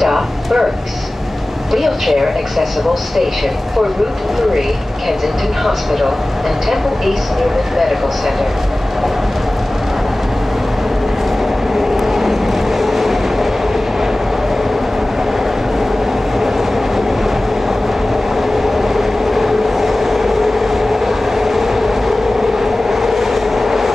stop, Berks. Wheelchair accessible station for Route 3, Kensington Hospital and Temple East Neumann Medical Center.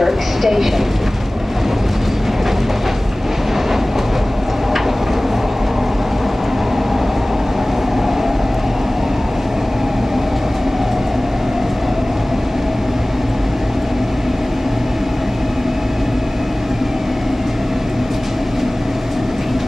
Berks Station.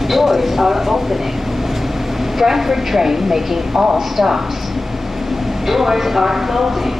Doors are opening. Frankford train making all stops. Doors are closing.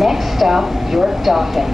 Next stop, York Dauphin,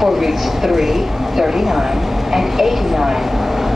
for routes 3, 39, and 89.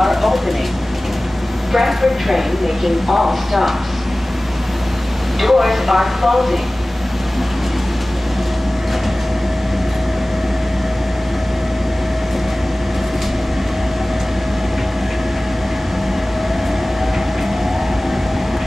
Are opening. Frankford train making all stops. Doors are closing.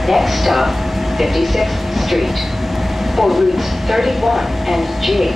Next stop, 56th Street. For routes 31 and G.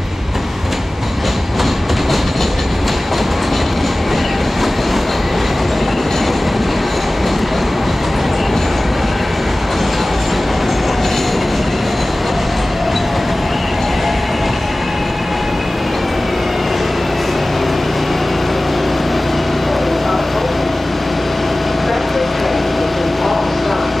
Frankford train making all stops.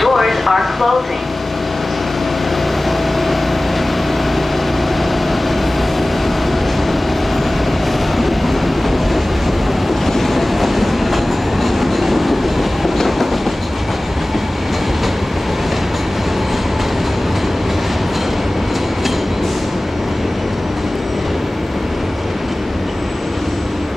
Doors are closing.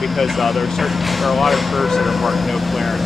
Because uh, there are certain there are a lot of curves that are marked no clearance.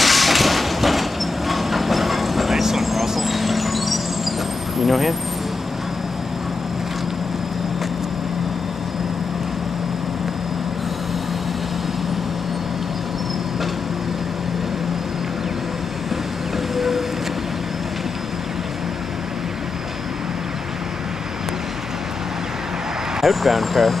Outbound car.